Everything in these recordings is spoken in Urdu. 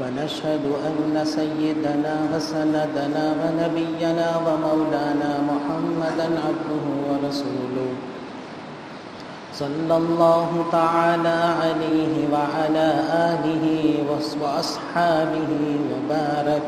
ونشهد أن سيدنا وسندنا ونبينا ومولانا محمدا عبده ورسوله صلى الله تعالى عليه وعلى آله وأصحابه وبارك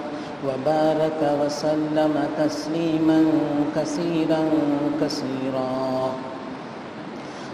وبارك وسلم تسليما كثيرا كثيرا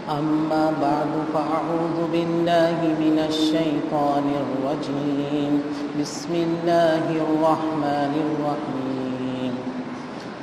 أما بعد فأعوذ بالله من الشيطان الرجيم. بسم الله الرحمن الرحيم.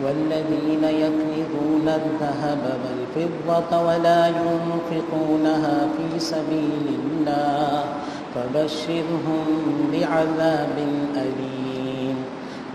والذين يكنزون الذهب والفضة ولا ينفقونها في سبيل الله فبشرهم بعذاب أليم.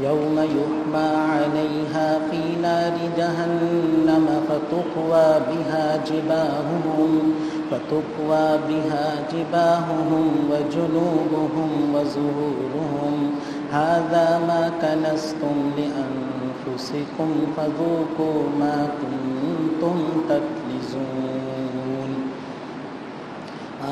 يوم يحمى عليها في نار جهنم فتقوى بها جباههم فتقوى بها جباههم وجنوبهم وزهورهم. هذا ما كنستم لأنفسكم فذوقوا ما كنتم تكنزون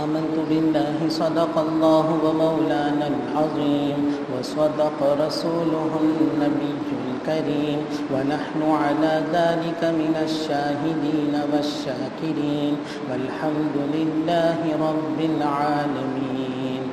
آمنت بالله صدق الله ومولانا العظيم وصدق رسوله النبي الكريم. ونحن على ذلك من الشاهدين والشاكرين. والحمد لله رب العالمين.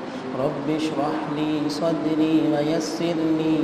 رب اشرح لي صدري ويسر لي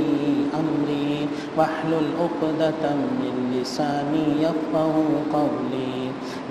أمري. واحلل عقدة من لساني يفقه قولي.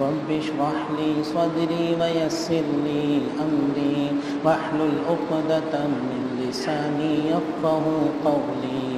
رب اشرح لي صدري ويسر لي أمري واحلل عقدة من لساني يفقه قولي.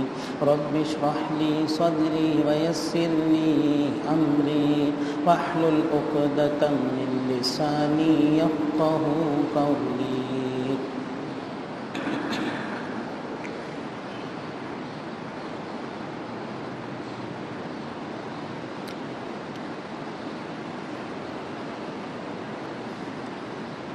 رب اشرح لي صدري ويسر لي أمري واحلل عقدة من لساني يفقه قولي.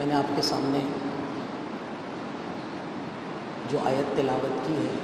میں نے آپ کے سامنے جو آیت تلاوت کی ہے،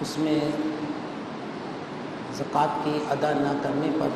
اس میں زکوٰۃ کی ادا نہ کرنے پر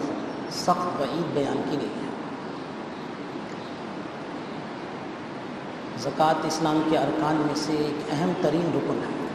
سخت وعید بیان کی گئی ہے۔ زکوٰۃ اسلام کے ارکان میں سے ایک اہم ترین رکن ہے۔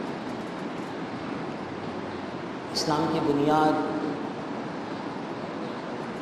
اسلام کی بنیاد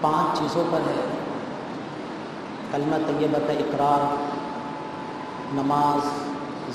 پانچ چیزوں پر ہے۔ کلمہ طیبت اقرار، نماز،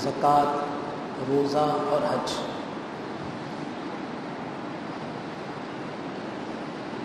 زکوٰۃ، روزہ اور حج۔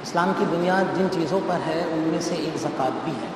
اسلام کی بنیاد جن چیزوں پر ہے، ان میں سے ایک زکوٰۃ بھی ہے۔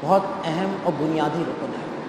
بہت اہم اور بنیادی رکن ہے۔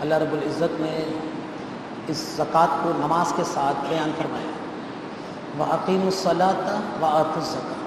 اللہ رب العزت نے اس زکوٰۃ کو نماز کے ساتھ بیان فرمایا۔ و عقیم الصلاۃ و آت الزکا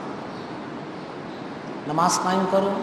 نماز قائم کرو،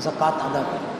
زکوٰۃ ادا کرو۔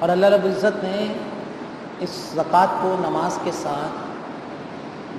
اور اللہ رب العزت نے اس زکوٰۃ کو نماز کے ساتھ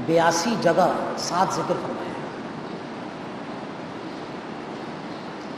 بیاسی جگہ سات ذکر فرمایا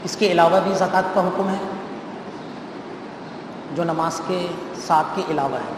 اس کے علاوہ بھی زکوٰۃ کا حکم ہے، جو نماز کے ساتھ کے علاوہ ہے۔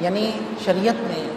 یعنی شریعت میں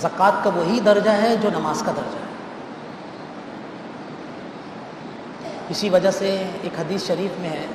زکوٰۃ کا وہی درجہ ہے جو نماز کا درجہ ہے۔ اسی وجہ سے ایک حدیث شریف میں ہے،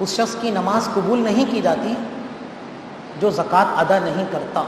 اس شخص کی نماز قبول نہیں کی جاتی جو زکوٰۃ ادا نہیں کرتا۔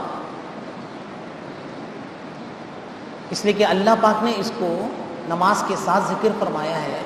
اس لیے کہ اللہ پاک نے اس کو نماز کے ساتھ ذکر فرمایا ہے،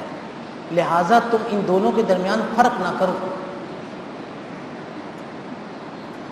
لہٰذا تم ان دونوں کے درمیان فرق نہ کرو۔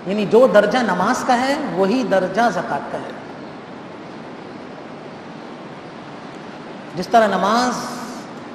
یعنی جو درجہ نماز کا ہے، وہی درجہ زکوٰۃ کا ہے۔ جس طرح نماز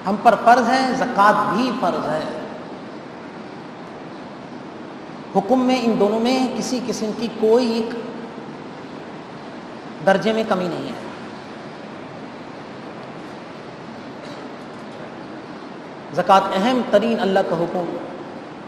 ہم پر فرض ہے، زکوٰۃ بھی فرض ہے۔ حکم میں ان دونوں میں کسی قسم کی کوئی درجے میں کمی نہیں ہے۔ زکوٰۃ اہم ترین اللہ کا حکم،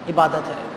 عبادت ہے۔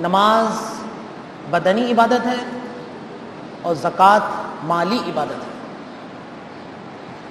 نماز بدنی عبادت ہے اور زکوٰۃ مالی عبادت ہے۔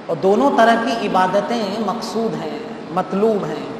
اور دونوں طرح کی عبادتیں مقصود ہیں، مطلوب ہیں۔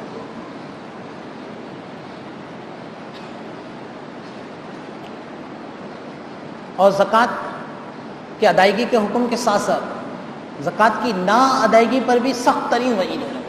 اور زکوٰۃ کی ادائیگی کے حکم کے ساتھ ساتھ، زکوٰۃ کی نا ادائیگی پر بھی سخت ترین وعید ہے۔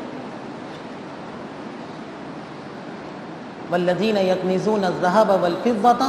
والذین یکنزون الذهب والفضة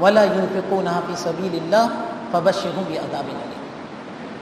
ولا ينفقونها في سبيل الله فبشرهم بعذاب الیم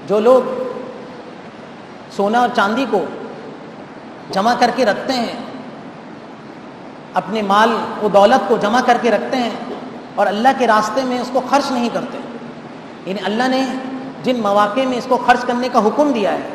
جو لوگ سونا اور چاندی کو جمع کر کے رکھتے ہیں، اپنے مال و دولت کو جمع کر کے رکھتے ہیں اور اللہ کے راستے میں اس کو خرچ نہیں کرتے۔ یعنی اللہ نے جن مواقع میں اس کو خرچ کرنے کا حکم دیا ہے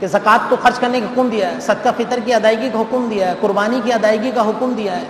کہ زکوٰۃ کو خرچ کرنے کا حکم دیا ہے، صدقہ فطر کی ادائیگی کا حکم دیا ہے، قربانی کی ادائیگی کا حکم دیا ہے،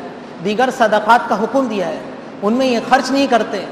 دیگر صدقات کا حکم دیا ہے، ان میں یہ خرچ نہیں کرتے،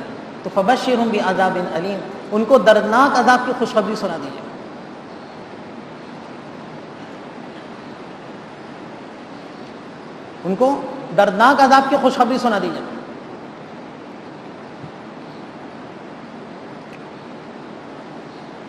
تو فبشر ہوں بھی عذاب علیم۔ ان کو دردناک عذاب کی خوشخبری سنا دیجیے ان کو دردناک عذاب کی خوشخبری سنا دیجیے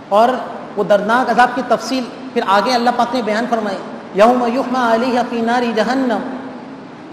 اور وہ دردناک عذاب کی تفصیل پھر آگے اللہ پاک نے بیان فرمائی، یوم یحما علیہ فی ناری جہنم،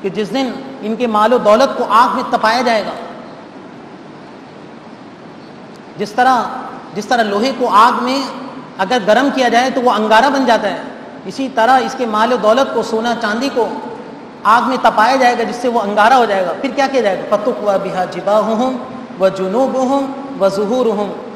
کہ جس دن ان کے مال و دولت کو آگ میں تپایا جائے گا۔ جس طرح جس طرح لوہے کو آگ میں اگر گرم کیا جائے تو وہ انگارہ بن جاتا ہے۔ اسی طرح اس کے مال و دولت کو، سونا چاندی کو آگ میں تپایا جائے گا، جس سے وہ انگارہ ہو جائے گا۔ پھر کیا کیا جائے گا؟ فتح و بحا جبا ہوں و جنوب ہوں و ظہور ہوں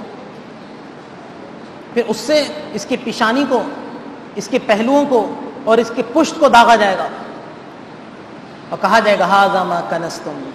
پھر اس سے اس کی پیشانی کو، اس کے پہلوؤں کو اور اس کے پشت کو داغا جائے گا۔ اور کہا جائے گا ہا ما کنس تم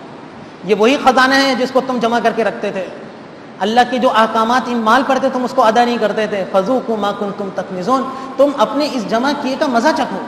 یہ وہی خزانہ ہے جس کو تم جمع کر کے رکھتے تھے۔ اللہ کے جو احکامات، ان مال پڑتے تم اس کو ادا نہیں کرتے تھے۔ فضو کو ما کن تم تک تم اپنے اس جمع کیے کا مزہ چکھو۔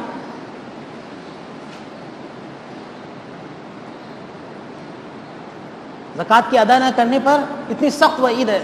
زکوٰۃ کی ادا نہ کرنے پر اتنی سخت وعید ہے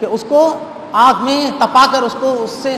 کہ اس کو آگ میں تپا کر اس کو اس سے،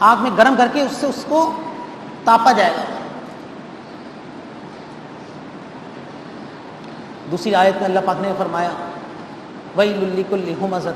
آگ میں گرم کر کے اس سے اس کو تاپا جائے گا۔ دوسری آیت میں اللہ پاک نے فرمایا وہی للی کل مزہ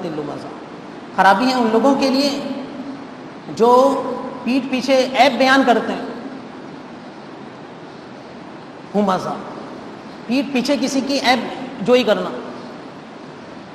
خرابی ہیں ان لوگوں کے لیے جو پیٹ پیچھے ایپ بیان کرتے ہیں۔ مزہ پیٹ پیچھے کسی کی ایپ جو ہی کرنا۔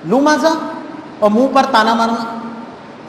لومازا اور منہ پر تانا مارنا۔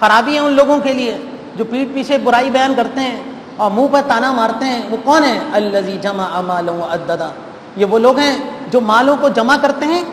خرابی ہے ان لوگوں کے لیے جو پیٹ پیچھے برائی بیان کرتے ہیں اور منہ پر تانا مارتے ہیں۔ وہ کون ہے الزی جمع امالوں اددا یہ وہ لوگ ہیں جو مالوں کو جمع کرتے ہیں،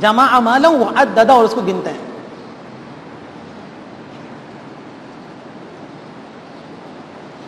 جمع امالوں وہ اددا اور اس کو گنتے ہیں۔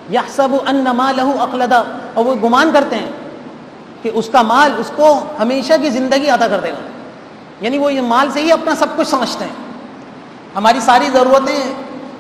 یا سب ان مالہ اقلدا اور وہ گمان کرتے ہیں کہ اس کا مال اس کو ہمیشہ کی زندگی ادا کر دے گا۔ یعنی وہ یہ مال سے ہی اپنا سب کچھ سمجھتے ہیں۔ ہماری ساری ضرورتیں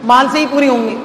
مال سے ہی پوری ہوں گی۔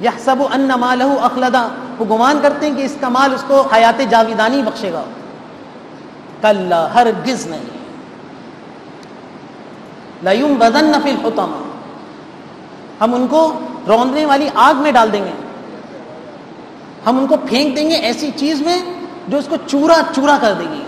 یہ سب ان مالہ اخلدا۔ وہ گمان کرتے ہیں کہ اس کا مال اس کو حیات جاویدانی بخشے گا۔ کل ہر گز نہیں۔ لیم بدن نفل ہوتا ہم ان کو روندنے والی آگ میں ڈال دیں گے۔ ہم ان کو پھینک دیں گے ایسی چیز میں جو اس کو چورا چورا کر دے گی۔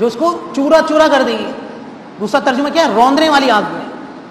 جو اس کو چورا چورا کر دے گی دوسرا ترجمہ کیا ہے؟ روندنے والی آگ میں۔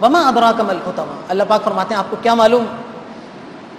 وما ادرا کا مل ہوتا اللہ پاک فرماتے ہیں، آپ کو کیا معلوم؟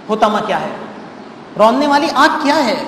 ہوتا کیا ہے؟ روندنے والی آگ کیا ہے؟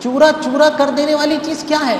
چورا چورا کر دینے والی چیز کیا ہے؟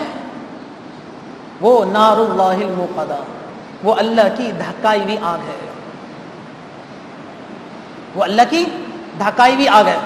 وہ نار اللہ المقدا وہ اللہ کی دھکائی ہوئی آگ ہے۔ وہ اللہ کی دھکائی ہوئی آگ ہے۔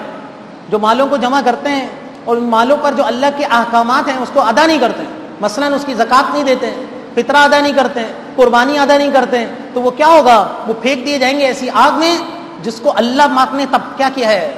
جو مالوں کو جمع کرتے ہیں اور ان مالوں پر جو اللہ کے احکامات ہیں، اس کو ادا نہیں کرتے۔ ہیں مثلا اس کی زکوٰۃ نہیں دیتے ہیں فطرہ ادا نہیں کرتے ہیں قربانی ادا نہیں کرتے ہیں تو وہ کیا ہوگا؟ وہ پھینک دیے جائیں گے ایسی آگ میں جس کو اللہ ماک نے تب کیا کیا ہے؟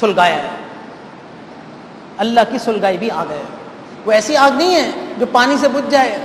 سلگایا ہے۔ اللہ کی سلگائی بھی آگ ہے۔ وہ ایسی آگ نہیں ہے جو پانی سے بجھ جائے۔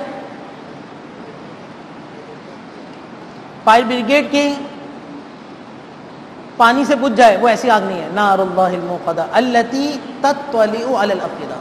فائر بریگیڈ کی پانی سے بجھ جائے، وہ ایسی آگ نہیں ہے۔ نار اللہ المقدا التی تتولی الفیدہ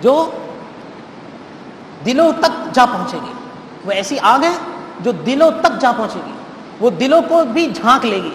جو دلوں تک جا پہنچے گی۔ وہ ایسی آگ ہے جو دلوں تک جا پہنچے گی۔ وہ دلوں کو بھی جھانک لے گی۔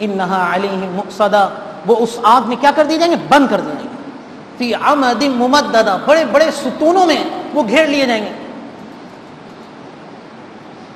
انہا علیہ مقصدہ۔ وہ اس آگ میں کیا کر دی جائیں گے؟ بند کر دی جائیں گے۔ فی عمد ممددہ۔ بڑے بڑے ستونوں میں وہ گھیر لیے جائیں گے۔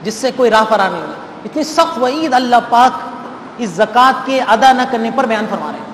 جس سے کوئی راہ فرا نہیں ہوگی اتنی سخت وعید اللہ پاک اس زکوٰۃ کے ادا نہ کرنے پر بیان فرما رہے ہیں۔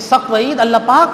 سخت وعید اللہ پاک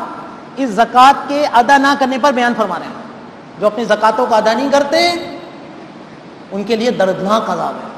اس زکوٰۃ کے ادا نہ کرنے پر بیان فرما رہے ہیں۔ جو اپنی زکاتوں کو ادا نہیں کرتے، ان کے لیے دردناک عذاب ہے۔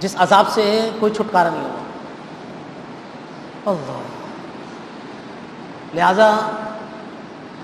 جس عذاب سے کوئی چھٹکارا نہیں ہوگا۔ اللہ۔ لہذا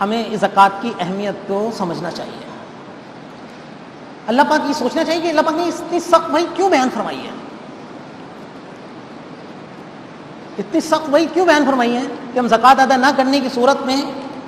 ہمیں زکوٰۃ کی اہمیت کو سمجھنا چاہیے۔ اللہ پاک یہ سوچنا چاہیے کہ اللہ پاک نے اتنی سخت بھائی کیوں بیان فرمائی ہے؟ اتنی سخت وہی کیوں بیان فرمائی ہے کہ ہم زکوٰۃ ادا نہ کرنے کی صورت میں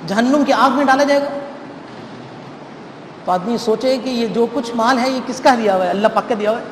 جہنم کی آگ میں ڈالا جائے گا؟ تو آدمی سوچے کہ یہ جو کچھ مال ہے، یہ کس کا دیا ہوا ہے؟ اللہ پاک کا دیا ہوا ہے۔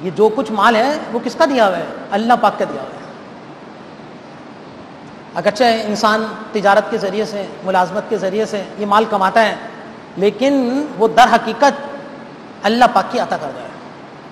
یہ جو کچھ مال ہے، وہ کس کا دیا ہوا ہے؟ اللہ پاک کا دیا ہوا ہے۔ اگرچہ انسان تجارت کے ذریعے سے، ملازمت کے ذریعے سے یہ مال کماتا ہے، لیکن وہ در حقیقت اللہ پاک کی عطا کر رہا ہے۔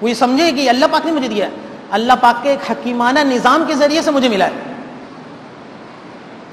وہ یہ سمجھے کہ اللہ پاک نے مجھے دیا ہے۔ اللہ پاک کے ایک حکیمانہ نظام کے ذریعے سے مجھے ملا ہے۔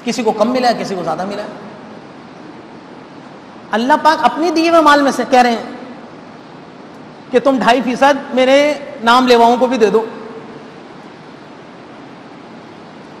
کسی کو کم ملا ہے، کسی کو زیادہ ملا ہے۔ اللہ پاک اپنی دیے ہوئے مال میں سے کہہ رہے ہیں کہ تم ڈھائی فیصد میرے نام لیواؤں کو بھی دے دو۔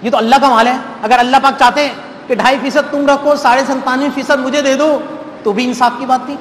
یہ تو اللہ کا مال ہے۔ اگر اللہ پاک چاہتے ہیں کہ ڈھائی فیصد تم رکھو، ساڑھے سنتانوے فیصد مجھے دے دو، تو بھی انصاف کی بات تھی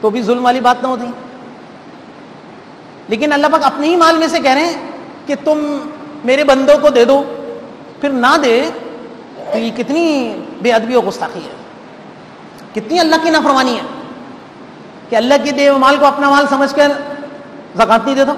تو بھی ظلم والی بات نہ ہوتی۔ لیکن اللہ پاک اپنے ہی مال میں سے کہہ رہے ہیں کہ تم میرے بندوں کو دے دو، پھر نہ دے، تو یہ کتنی بے ادبی و گستاخی ہے۔ کتنی اللہ کی نافرمانی ہے کہ اللہ کے دے مال کو اپنا مال سمجھ کر زکات نہیں دیتا۔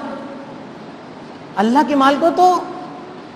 اللہ کے مال کو تو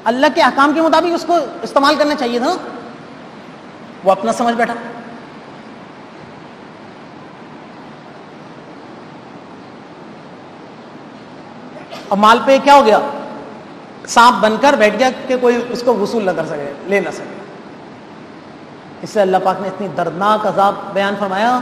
اللہ کے احکام کے مطابق اس کو استعمال کرنا چاہیے تھا وہ اپنا سمجھ بیٹھا۔ اور مال پہ کیا ہو گیا؟ سانپ بن کر بیٹھ گیا کہ کوئی اس کو وصول نہ کر سکے، لے نہ سکے۔ اس سے اللہ پاک نے اتنی دردناک عذاب بیان فرمایا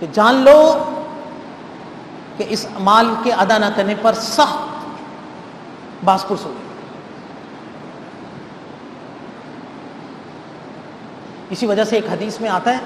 کہ جان لو کہ اس مال کے ادا نہ کرنے پر سخت باس پرس ہو اسی وجہ سے ایک حدیث میں آتا ہے،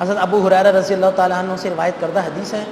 حضرت ابو حرار رضی اللہ تعالیٰ عنہ سے روایت کردہ حدیث ہے۔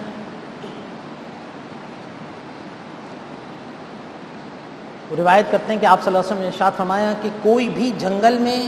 روایت کرتے ہیں کہ آپ صلی اللہ علیہ وسلم نے ارشاد فرمایا کہ کوئی بھی جنگل میں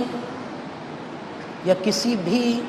یا کسی بھی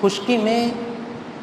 خشکی میں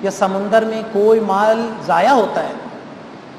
یا سمندر میں کوئی مال ضائع ہوتا ہے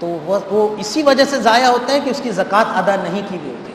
تو وہ اسی وجہ سے ضائع ہوتا ہے کہ اس کی زکوٰۃ ادا نہیں کی ہوئی ہوتی۔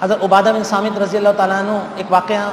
حضرت عبادہ بن سامد رضی اللہ تعالیٰ عنہ ایک واقعہ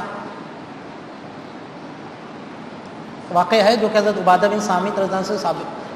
واقعہ ہے جو کہ حضرت عبادہ بن سامد رضی اللہ سے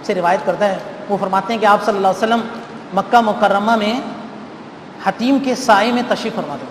سے روایت کرتا ہے۔ وہ فرماتے ہیں کہ آپ صلی اللہ علیہ وسلم مکہ مکرمہ میں حتیم کے سائے میں تشریف فرما دو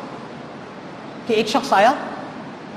کہ ایک شخص آیا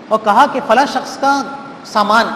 اور کہا کہ فلاں شخص کا سامان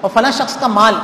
اور فلاں شخص کا مال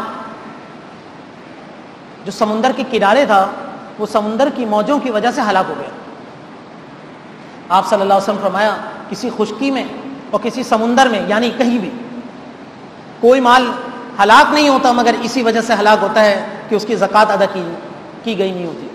جو سمندر کے کنارے تھا، وہ سمندر کی موجوں کی وجہ سے ہلاک ہو گیا۔ آپ صلی اللہ علیہ وسلم فرمایا، کسی خشکی میں اور کسی سمندر میں یعنی کہیں بھی کوئی مال ہلاک نہیں ہوتا، مگر اسی وجہ سے ہلاک ہوتا ہے کہ اس کی زکوٰۃ ادا کی کی گئی نہیں ہوتی۔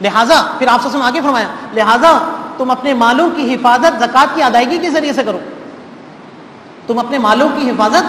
لہٰذا پھر آپ سے آگے فرمایا، لہٰذا تم اپنے مالوں کی حفاظت، زکوٰۃ کی ادائیگی کے ذریعے سے کرو۔ تم اپنے مالوں کی حفاظت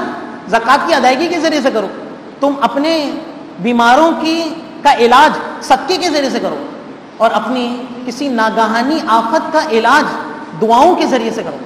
زکوٰۃ کی ادائیگی کے ذریعے سے کرو۔ تم اپنے بیماروں کی کا علاج صدقے کے ذریعے سے کرو اور اپنی کسی ناگاہانی آفت کا علاج دعاؤں کے ذریعے سے کرو۔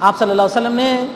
آپ صلی اللہ علیہ وسلم نے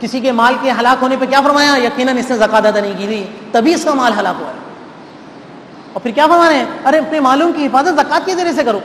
کسی کے مال کے ہلاک ہونے پہ کیا فرمایا؟ یقیناً اس نے زکات ادا نہیں کی تھی، تبھی اس کا مال ہلاک ہوا ہے۔ اور پھر کیا فرما رہے ہیں؟ ارے، اپنے معلوم کی حفاظت زکات کے ذریعے سے کرو۔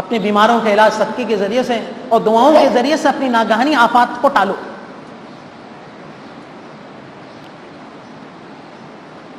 اپنے بیماروں کے علاج صدقے کے ذریعے سے اور دعاؤں کے ذریعے سے اپنی ناگہانی آفات کو ٹالو۔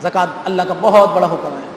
زکوٰۃ اللہ کا بہت بڑا حکم ہے۔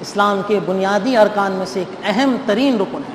اسلام کے بنیادی ارکان میں سے ایک اہم ترین رکن ہے۔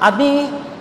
آدمی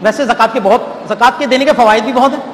ویسے زکوٰۃ کے بہت زکوٰۃ کے دینے کے فوائد بھی بہت ہیں،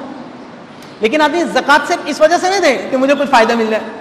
لیکن آدمی زکوٰۃ سے اس وجہ سے نہیں دے کہ مجھے کچھ فائدہ مل جائے۔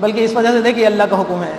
بلکہ اس وجہ سے دے کہ اللہ کا حکم ہے۔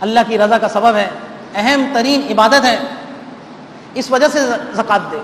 اللہ کی رضا کا سبب ہے۔ اہم ترین عبادت ہے۔ اس وجہ سے زکوٰۃ دے۔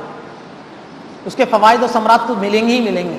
اس کے فوائد و ثمرات تو ملیں گے ہی ملیں گے۔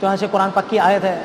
چنانچہ قرآن پاک کی آیت ہے۔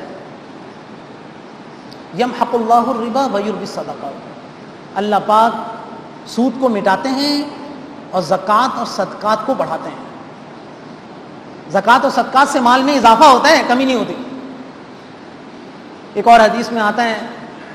یم حق اللہ الربا ویور صدقہ۔ اللہ پاک سود کو مٹاتے ہیں اور زکوٰۃ اور صدقات کو بڑھاتے ہیں۔ زکوٰۃ اور صدقات سے مال میں اضافہ ہوتا ہے، کمی نہیں ہوتی۔ ایک اور حدیث میں آتا ہے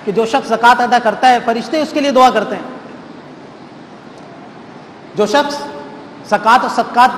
کہ جو شخص زکوٰۃ ادا کرتا ہے، فرشتے اس کے لیے دعا کرتے ہیں۔ جو شخص زکوٰۃ اور صدقات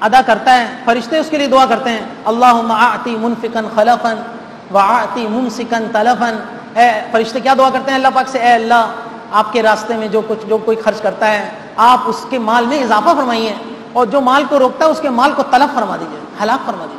ادا کرتا ہے، فرشتے اس کے لیے دعا کرتے ہیں۔ اللہ آتی منفقن خلفن و آتی ممسکن تلفن اے فرشتے کیا دعا کرتے ہیں اللہ پاک سے؟ اے اللہ، آپ کے راستے میں جو کچھ جو کوئی خرچ کرتا ہے، آپ اس کے مال میں اضافہ فرمائیے اور جو مال کو روکتا ہے، اس کے مال کو طلب فرما دیجیے ہلاک فرما دیجیے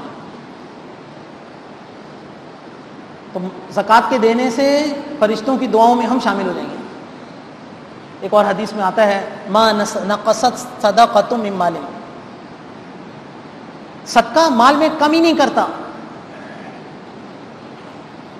تو زکوٰۃ کے دینے سے فرشتوں کی دعاؤں میں ہم شامل ہو جائیں گے۔ ایک اور حدیث میں آتا ہے ماں نقصت صدا قتم مال۔ صدقہ مال میں کمی نہیں کرتا۔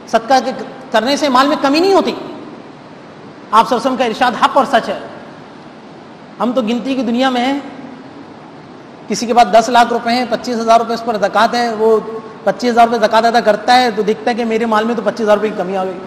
صدقہ کے کرنے سے مال میں کمی نہیں ہوتی۔ آپ سرسم کا ارشاد حق اور سچ ہے۔ ہم تو گنتی کی دنیا میں ہیں۔ کسی کے پاس دس لاکھ روپے ہیں، پچیس ہزار روپے اس پر زکات ہے، وہ پچیس ہزار روپے زکات ادا کرتا ہے تو دیکھتا ہے کہ میرے مال میں تو پچیس ہزار روپے کی کمی آ گئی۔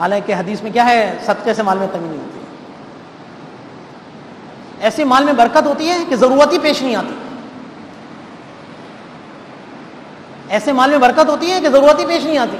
حالانکہ حدیث میں کیا ہے؟ صدقے سے مال میں کمی نہیں ہوتی۔ ایسے مال میں برکت ہوتی ہے کہ ضرورت ہی پیش نہیں آتی۔ ایسے مال میں برکت ہوتی ہے کہ ضرورت ہی پیش نہیں آتی۔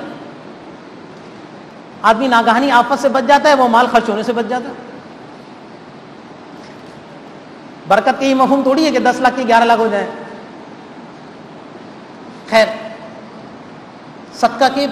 آدمی ناگہانی آفت سے بچ جاتا ہے، وہ مال خرچ ہونے سے بچ جاتا ہے۔ برکت کی مفہوم تھوڑی ہے کہ دس لاکھ کی گیارہ لاکھ ہو جائے۔ صدقہ کے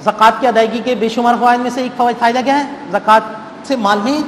زکوٰۃ کی ادائیگی کے بے شمار فوائد میں سے ایک فوائد فائدہ کیا ہے؟ زکوٰۃ سے مال میں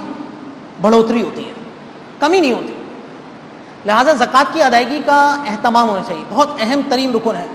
بڑھوتری ہوتی ہے، کمی نہیں ہوتی۔ لہذا زکوٰۃ کی ادائیگی کا اہتمام ہونا چاہیے۔ بہت اہم ترین رکن ہے۔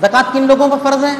زکوٰۃ کن لوگوں کا فرض ہے؟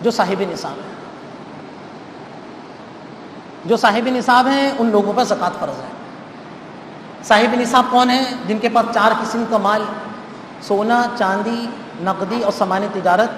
جو صاحب نصاب ہے جو صاحب نصاب ہیں، ان لوگوں پر زکوٰۃ فرض ہے۔ صاحب نصاب کون ہے جن کے پاس چار قسم کا مال سونا، چاندی، نقدی اور سامان تجارت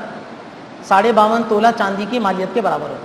ساڑھے باون تولہ چاندی کی مالیت کے برابر ہو۔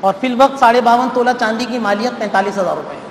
اور فی الوقت ساڑھے باون تولہ چاندی کی مالیت پینتالیس ہزار روپے ہے۔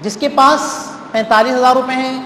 جس کے پاس پینتالیس ہزار روپے ہیں،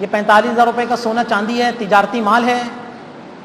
یہ پینتالیس ہزار روپے کا سونا، چاندی ہے، تجارتی مال ہے،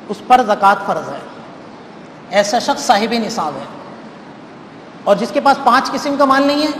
اس پر زکوٰۃ فرض ہے۔ ایسا شخص صاحب نصاب ہے۔ اور جس کے پاس پانچ قسم کا مال نہیں ہے،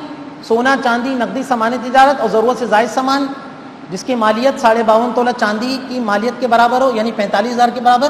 سونا، چاندی، نقدی سامان تجارت اور ضرورت سے زائد سامان جس کی مالیت ساڑھے باون تولہ چاندی کی مالیت کے برابر ہو یعنی پینتالیس ہزار کے برابر،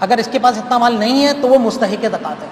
اگر اس کے پاس اتنا مال نہیں ہے تو وہ مستحق زکوٰۃ ہے۔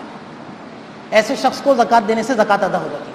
ایسے شخص کو زکوٰۃ دینے سے زکوٰۃ ادا ہو جاتی ہے۔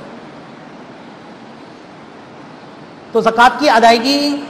تو زکوٰۃ کی ادائیگی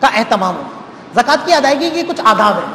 کا اہتمام ہو۔ زکوٰۃ کی ادائیگی کی کچھ آداب ہیں۔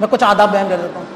میں کچھ آداب بیان کر دیتا ہوں۔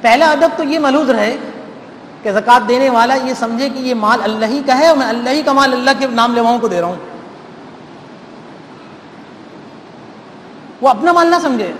پہلا ادب تو یہ ملوز رہے کہ زکوٰۃ دینے والا یہ سمجھے کہ یہ مال اللہ ہی کا ہے اور میں اللہ ہی کا مال اللہ کے نام لیواؤں کو دے رہا ہوں۔ وہ اپنا مال نہ سمجھے۔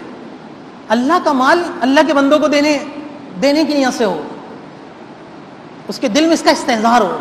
اللہ کا مال اللہ کے بندوں کو دینے دینے کی نیت سے ہو۔ اس کے دل میں اس کا استحظار ہو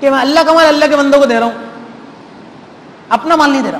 کہ میں اللہ کا مال اللہ کے بندوں کو دے رہا ہوں۔ اپنا مال نہیں دے رہا۔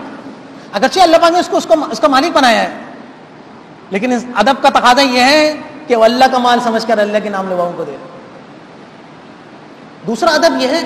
اگرچہ اللہ پاک نے اس کو اس کو، اس کا مالک بنایا ہے، لیکن اس ادب کا تقاضا یہ ہے کہ وہ اللہ کا مال سمجھ کر اللہ کے نام لواؤں کو دے رہا دوسرا ادب یہ ہے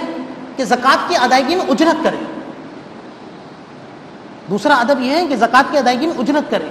کہ زکوٰۃ کی ادائیگی میں اجرت کرے۔ دوسرا ادب یہ ہے کہ زکوٰۃ کی ادائیگی میں اجرت کرے۔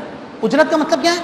اجرت کا مطلب کیا ہے؟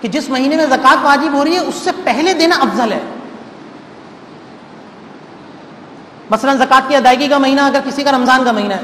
کہ جس مہینے میں زکوٰۃ واجب ہو رہی ہے، اس سے پہلے دینا افضل ہے۔ مثلا زکوٰۃ کی ادائیگی کا مہینہ اگر کسی کا رمضان کا مہینہ ہے،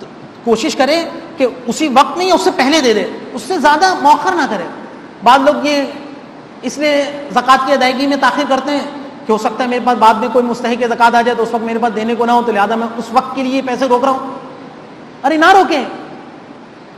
تو کوشش کرے کہ اسی وقت نہیں، اس سے پہلے دے دے۔ اس سے زیادہ موخر نہ کرے۔ بعض لوگ یہ اس لیے زکوٰۃ کی ادائیگی میں تاخیر کرتے ہیں کہ ہو سکتا ہے میرے پاس بعد میں کوئی مستحق زکات آ جائے تو اس وقت میرے پاس دینے کو نہ ہو تو لہٰذا میں اس وقت کے لیے پیسے روک رہا ہوں۔ ارے نہ روکیں۔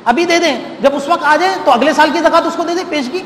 ابھی دے دیں۔ جب اس وقت آ جائے تو اگلے سال کی زکات اس کو دے دیں۔ پیشگی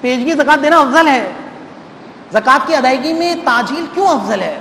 پیشگی زکات دینا افضل ہے۔ زکات کی ادائیگی میں تاجیل کیوں افضل ہے؟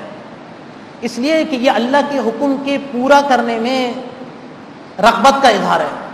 اس لیے کہ یہ اللہ کے حکم کے پورا کرنے میں رغبت کا اظہار ہے۔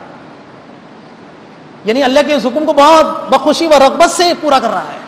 یعنی اللہ کے اس حکم کو بہت بخوشی و رغبت سے پورا کر رہا ہے۔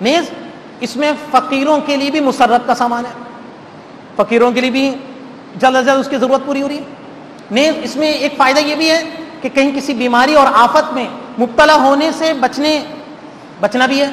نیز، اس میں فقیروں کے لیے بھی مسرت کا سامان ہے۔ فقیروں کے لیے بھی جلد از جلد اس کی ضرورت پوری ہو رہی ہے۔ نیز، اس میں ایک فائدہ یہ بھی ہے کہ کہیں کسی بیماری اور آفت میں مبتلا ہونے سے بچنے، بچنا بھی ہے۔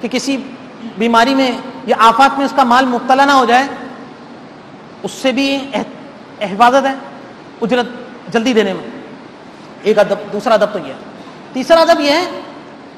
کہ کسی بیماری میں یا آفات میں اس کا مال مبتلا نہ ہو جائے، اس سے بھی حفاظت ہے، اجرت جلدی دینے میں۔ ایک ادب، دوسرا ادب تو یہ ہے۔ تیسرا ادب یہ ہے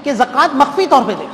کہ زکوٰۃ مخفی طور پہ دے۔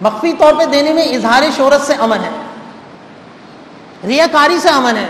مخفی طور پہ دینے میں اظہار شہرت سے امن ہے۔ ریاکاری سے امن ہے۔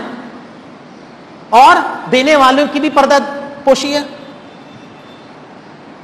اور دینے والوں کی بھی پردہ پوشی ہے۔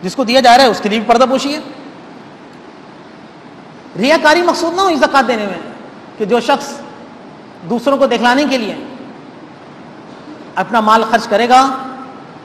جس کو دیا جا رہا ہے، اس کے لیے بھی پردہ پوشی ہے۔ ریاکاری مقصود نہ ہو زکات دینے میں کہ جو شخص دوسروں کو دکھلانے کے لیے اپنا مال خرچ کرے گا،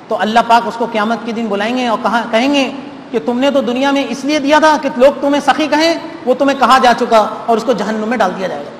تو اللہ پاک اس کو قیامت کے دن بلائیں گے اور کہا کہیں گے کہ تم نے تو دنیا میں اس لیے دیا تھا کہ لوگ تمہیں سخی کہیں، وہ تمہیں کہا جا چکا اور اس کو جہنم میں ڈال دیا جائے گا۔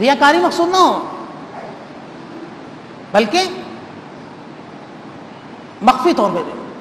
ریاکاری مقصود نہ ہو۔ بلکہ مخفی طور پہ دے۔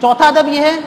چوتھا ادب یہ ہے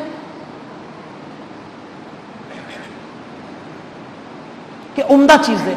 کہ عمدہ چیز دے۔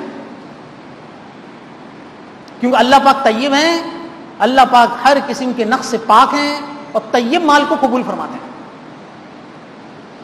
کیونکہ اللہ پاک طیب ہیں، اللہ پاک ہر قسم کے نقص سے پاک ہیں اور طیب مال کو قبول فرماتے ہیں۔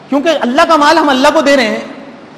کیونکہ اللہ کا مال ہم اللہ کو دے رہے ہیں۔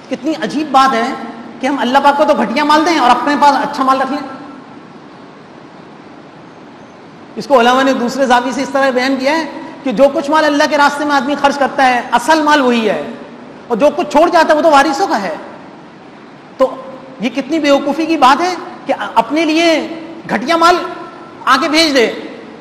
کتنی عجیب بات ہے کہ ہم اللہ پاک کو تو گھٹیا مال دیں اور اپنے پاس اچھا مال رکھ لیں۔ اس کو علماء نے دوسرے زاوی سے اس طرح بیان کیا ہے کہ جو کچھ مال اللہ کے راستے میں آدمی خرچ کرتا ہے، اصل مال وہی ہے۔ اور جو کچھ چھوڑ جاتا ہے وہ تو وارثوں کا ہے۔ تو یہ کتنی بیوقوفی کی بات ہے کہ اپنے لیے گھٹیا مال آگے بھیج دے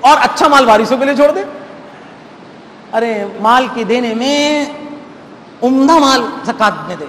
اور اچھا مال وارثوں کے لیے چھوڑ دے۔ ارے، مال کے دینے میں عمدہ مال زکات میں دے۔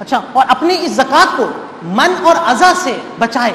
اچھا اور اپنی اس زکات کو من اور ازا سے بچائے۔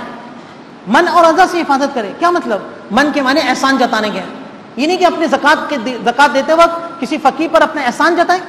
من اور ازا سے حفاظت کرے۔ کیا مطلب؟ من کے معنی احسان جتانے کے ہیں۔ یہ نہیں کہ اپنے زکات کے زکات دیتے وقت کسی فقیر پر اپنے احسان جتائے۔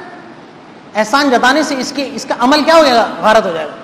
احسان جتانے سے اس کے، اس کا عمل کیا ہو جائے گا؟ غارت ہو جائے گا۔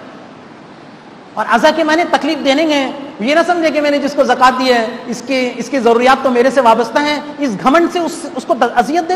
اور ازا کے معنی تکلیف دینے کے یہ نہ سمجھے کہ میں نے جس کو زکات دی ہے، اس کے اس کی ضروریات تو میرے سے وابستہ ہیں۔ اس گھمنڈ سے اس اس کو اذیت دے۔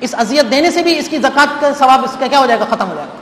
اس اذیت دینے سے بھی اس کی زکات کا ثواب اس کا کیا ہو جائے گا؟ ختم ہو جائے گا۔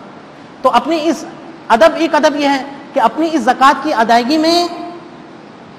تو اپنی اس ادب، ایک ادب یہ ہے کہ اپنی اس زکوٰۃ کی ادائیگی میں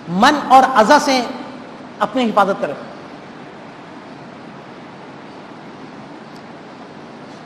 من اور ازا سے اپنی حفاظت کرے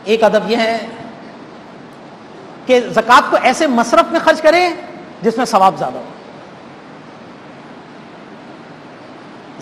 ایک ادب یہ ہے کہ زکوٰۃ کو ایسے مصرف میں خرچ کرے جس میں ثواب زیادہ ہو۔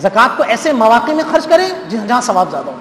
زکوٰۃ کو ایسے مواقع میں خرچ کرے جہاں ثواب زیادہ ہو۔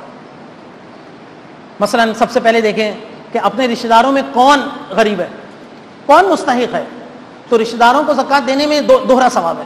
مثلا سب سے پہلے دیکھیں کہ اپنے رشتے داروں میں کون غریب ہے، کون مستحق ہے؟ تو رشتے داروں کو زکوٰۃ دینے میں دوہرا ثواب ہے۔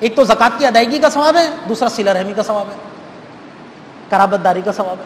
ایک تو زکوٰۃ کی ادائیگی کا ثواب ہے، دوسرا سیلا رحمی کا ثواب ہے کرابت داری کا ثواب ہے۔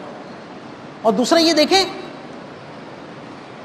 اور دوسرا یہ دیکھیں،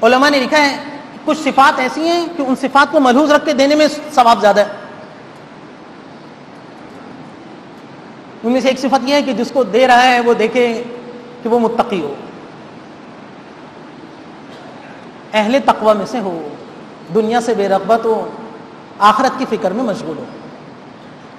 علماء نے لکھا ہے کچھ صفات ایسی ہیں کہ ان صفات کو ملحوظ رکھ کے دینے میں ثواب زیادہ ہے؟ ان میں سے ایک صفت یہ ہے کہ جس کو دے رہا ہے وہ دیکھے کہ وہ متقی ہو۔ اہل تقوی میں سے ہو، دنیا سے بے رغبت ہو، آخرت کی فکر میں مشغول ہو۔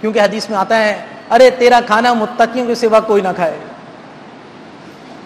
کیونکہ حدیث میں آتا ہے، ارے تیرا کھانا متقیوں کے سوا کوئی نہ کھائے۔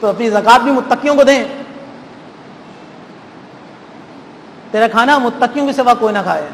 تو اپنی زکات بھی متقیوں کو دیں۔ تیرا کھانا متقیوں کے سوا کوئی نہ کھائے۔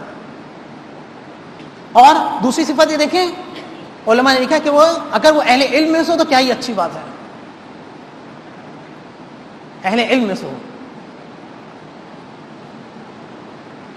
اور دوسری صفت یہ دیکھیں، علماء نے لکھا کہ وہ اگر وہ اہل علم میں سے ہو تو کیا ہی اچھی بات ہے۔ اہل علم میں سے ہو۔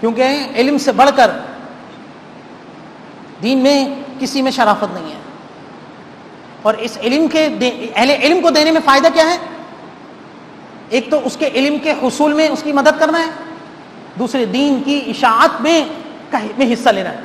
کیونکہ علم سے بڑھ کر دین میں کسی میں شرافت نہیں ہے۔ اور اس علم کے اہل علم کو دینے میں فائدہ کیا ہے؟ ایک تو اس کے علم کے حصول میں اس کی مدد کرنا ہے۔ دوسرے دین کی اشاعت میں میں حصہ لینا ہے۔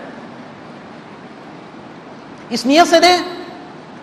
اس نیت سے دے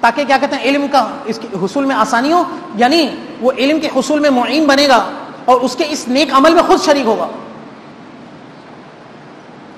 تاکہ کیا کہتے ہیں علم کا اس کے حصول میں آسانی ہو یعنی وہ علم کے حصول میں معین بنے گا اور اس کے اس نیک عمل میں خود شریک ہوگا۔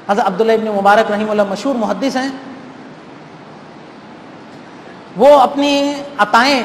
حضرت عبداللہ ابن مبارک رحیم اللہ مشہور محدث ہیں۔ وہ اپنی عطائیں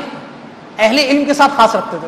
اہل علم کے ساتھ خاص رکھتے تھے۔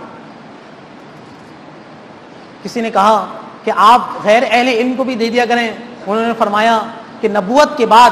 کسی نے کہا کہ آپ غیر اہل علم کو بھی دے دیا کریں۔ انہوں نے فرمایا کہ نبوت کے بعد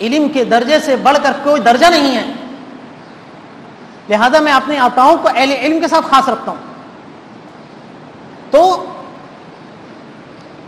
علم کے درجے سے بڑھ کر کوئی درجہ نہیں ہے۔ لہذا میں اپنے آتاؤں کو اہل علم کے ساتھ خاص رکھتا ہوں۔ تو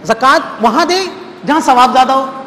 زکوٰۃ وہاں دے جہاں ثواب زیادہ ہو۔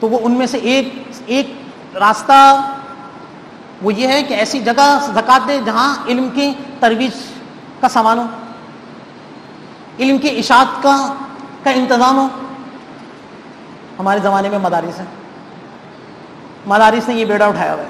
تو وہ ان میں سے ایک ایک راستہ وہ یہ ہے کہ ایسی جگہ زکوٰۃ دے جہاں علم کی ترویج کا سامان ہو۔ علم کی اشاعت کا کا انتظام ہو۔ ہمارے زمانے میں مدارس ہیں۔ مدارس نے یہ بیڑا اٹھایا ہوا ہے۔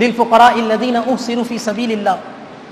دل فقرا الدین صرفی سبیل اللہ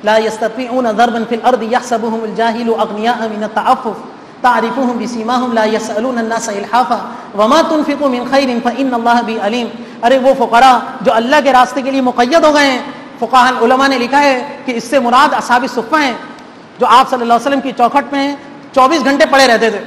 لا يستطيعون ضربا في الارض يحسبهم الجاهل اغنياء من التعفف تعرفهم بسيماهم لا يسالون الناس الحافا وما تنفقوا من خير فان الله به عليم ارے وہ فقراء جو اللہ کے راستے کے لیے مقید ہو گئے ہیں۔ فقاہ علماء نے لکھا ہے کہ اس سے مراد اصحاب صفہ ہیں۔ جو آپ صلی اللہ علیہ وسلم کی چوکھٹ میں چوبیس گھنٹے پڑے رہتے تھے۔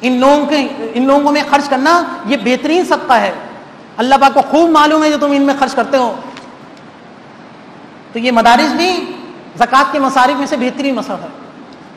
ان لوگوں کے ان لوگوں میں خرچ کرنا یہ بہترین صدقہ ہے۔ اللہ پاک کو خوب معلوم ہے جو تم ان میں خرچ کرتے ہو۔ تو یہ مدارس بھی زکوٰۃ کے مصارف میں سے بہترین مصرف ہے۔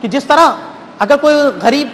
کہ جس طرح اگر کوئی غریب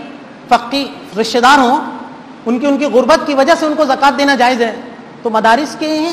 فقی رشتے دار ہوں، ان کی ان کی غربت کی وجہ سے ان کو زکوٰۃ دینا جائز ہے۔ تو مدارس کے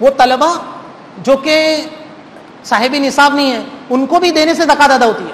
وہ طلبہ جو کہ صاحب نصاب نہیں ہے، ان کو بھی دینے سے زکوٰۃ ادا ہوتی ہے۔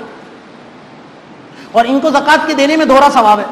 اور ان کو زکوٰۃ کے دینے میں دوہرا ثواب ہے۔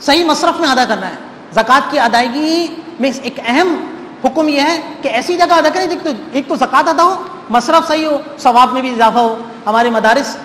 صحیح مصرف میں ادا کرنا ہے۔ زکوٰۃ کی ادائیگی میں ایک اہم حکم یہ ہے کہ ایسی جگہ ادا کریں ایک تو زکوٰۃ ادا ہو، مصرف صحیح ہو، ثواب میں بھی اضافہ ہو۔ ہمارے مدارس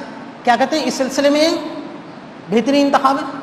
کیا کہتے ہیں؟ اس سلسلے میں بہترین انتخاب ہے۔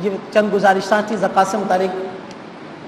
یہ چند گزارشات تھی زکوٰۃ سے متعلق۔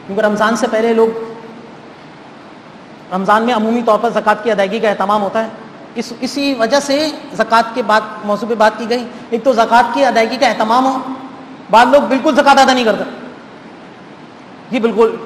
کیونکہ رمضان سے پہلے لوگ رمضان میں عمومی طور پر زکوٰۃ کی ادائیگی کا اہتمام ہوتا ہے۔ اس، اسی وجہ سے زکوٰۃ کے بعد موضوع پہ بات کی گئی۔ ایک تو زکوٰۃ کی ادائیگی کا اہتمام ہو، بعض لوگ بالکل زکوٰۃ ادا نہیں کرتے۔ یہ بالکل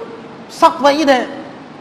سخت وعید ہے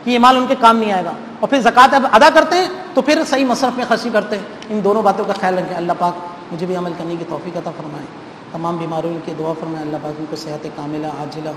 کہ یہ مال ان کے کام نہیں آئے گا۔ اور پھر زکوٰۃ ادا کرتے ہیں تو پھر صحیح مصرف میں خرچی کرتے۔ ہیں ان دونوں باتوں کا خیال رکھیں۔ اللہ پاک مجھے بھی عمل کرنے کی توفیق عطا فرمائے۔ تمام بیماریوں کی دعا فرمائے۔ اللہ پاک ان کو صحت کاملہ، عاجلہ